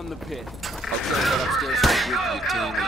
run the pit. Okay, head upstairs with your team and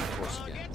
of course again.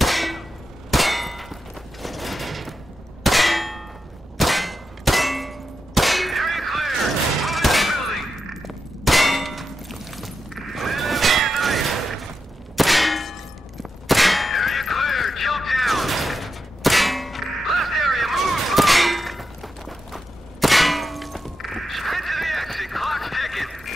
Area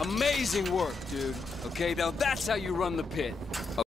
Amazing work, dude. Okay, now that's how you run the pit.